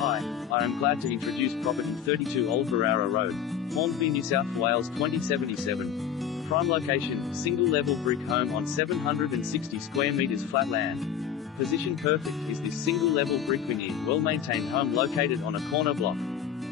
Hi, I am glad to introduce property 32 Old Berowra Road, Hornsby, New South Wales 2077. Prime location, single level brick home on 760 square meters flat land. Position perfect is this single level brick veneer, well maintained home located on a corner block.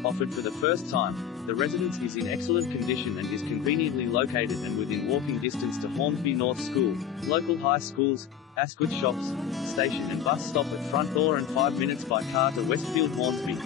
Offered for the first time, the residence is in excellent condition and is conveniently located and within walking distance to Hornsby North School, local high schools, Asquith shops, station and bus stop at front door and 5 minutes by car to Westfield Hornsby.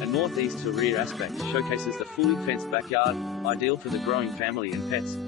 A northeast to rear aspect showcases the fully fenced backyard, ideal for the growing family and pets.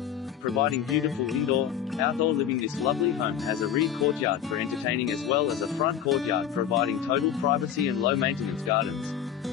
Providing beautiful indoor, outdoor living this lovely home has a rear courtyard for entertaining as well as a front courtyard providing total privacy and low maintenance gardens.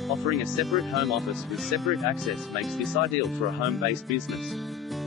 Offering a separate home office with separate access makes this ideal for a home-based business.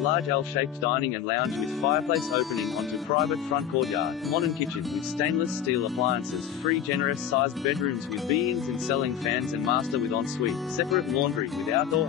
Large L-shaped dining and lounge with fireplace opening onto private front courtyard. Modern kitchen with stainless steel appliances. Free generous sized bedrooms with be-ins and selling fans and master with ensuite. Separate laundry with outdoor